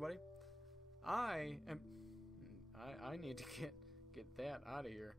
everybody. I am. I, I need to get get that out of here.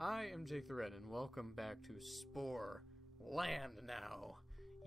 I am Jake the Red, and welcome back to Spore Land now.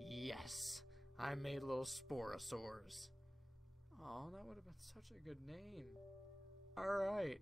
Yes, I made little Sporosaurs. Oh, that would have been such a good name. Alright.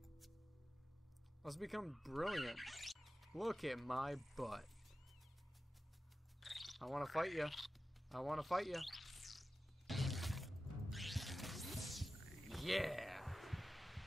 Let's become brilliant. Look at my butt. I want to fight you. I want to fight you. Yeah!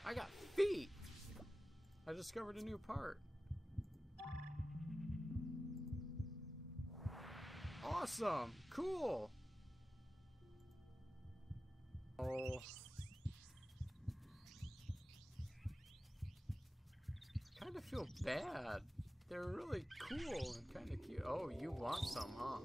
I got feet! I discovered a new part. Awesome! Cool! Oh. Kind of feel bad. They're really cool and kind of cute. Oh, you want some, huh?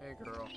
Hey, girl.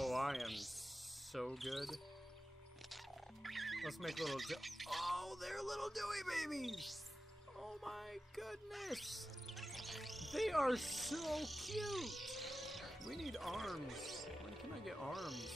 Oh, I am so good. Let's make little. Oh, they're little dewy babies. Oh my goodness. They are so cute. We need arms. When can I get arms?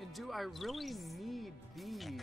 And do I really need these?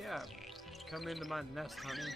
Yeah. Come into my nest, honey.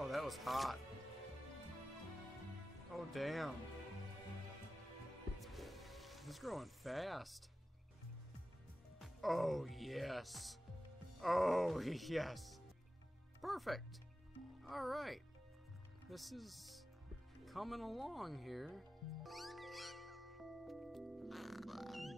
Oh, that was hot. Oh, damn. Growing fast. Oh, yes. Oh, yes. Perfect. All right. This is coming along here.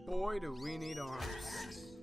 Boy, do we need arms.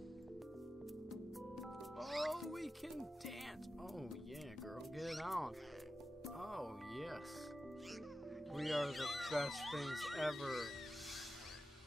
Oh, we can dance. Oh, yeah, girl. Get it on. Oh, yes. We are the best things ever.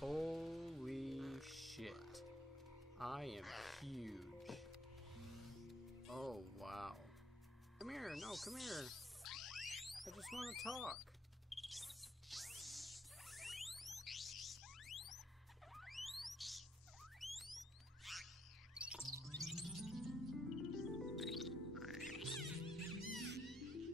Holy shit. I am huge. Oh, wow. Come here. No, come here. I just want to talk.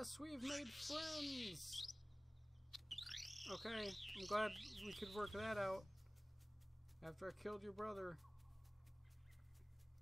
Yes, we've made friends. Okay, I'm glad we could work that out. After I killed your brother.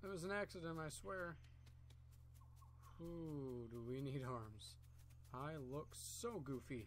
It was an accident, I swear. Ooh, do we need arms? I look so goofy.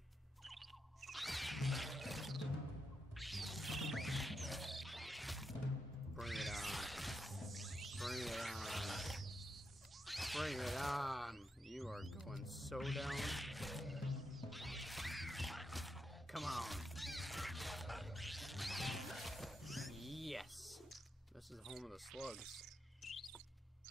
Slugs.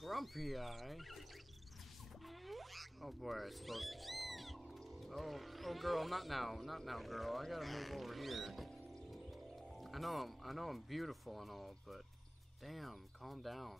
Grumpy Eye. Oh boy, I suppose. Oh, oh girl, not now, not now, girl. I gotta move over here. I know I'm, I know I'm beautiful and all, but damn, calm down.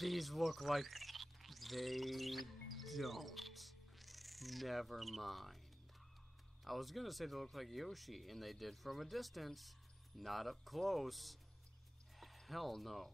These look like they don't. Never mind. I was gonna say they look like Yoshi, and they did from a distance, not up close. Hell no.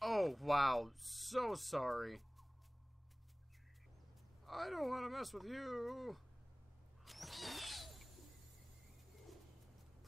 Oh, wow. So sorry. I don't want to mess with you.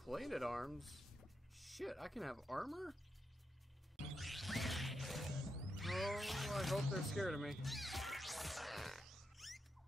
Plated arms? Shit, I can have armor? Oh, I hope they're scared of me.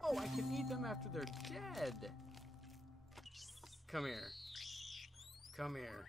Oh, I can eat them after they're dead. Come here. Come here.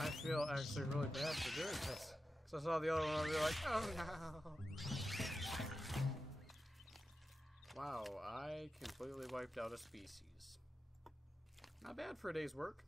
I feel actually really bad for doing this. Because I saw the other one, I'd be like, oh no. Wow, I completely wiped out a species. Not bad for a day's work.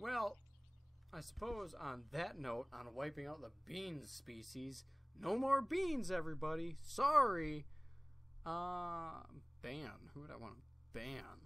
Well, I suppose on that note, on wiping out the beans species, no more beans, everybody. Sorry. Uh, ban. Who would I want to ban?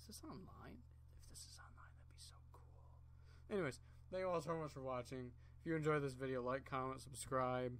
Is this online? If this is online, that'd be so cool. Anyways, thank you all so much for watching. If you enjoyed this video, like, comment, subscribe.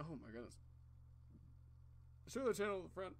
Oh my goodness. Show the channel the a friend,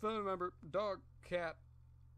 family member, dog, cat.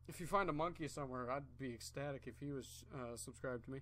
If you find a monkey somewhere, I'd be ecstatic if he was uh, subscribed to me.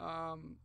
Um,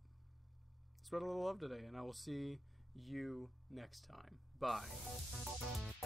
spread a little love today, and I will see you next time. Bye.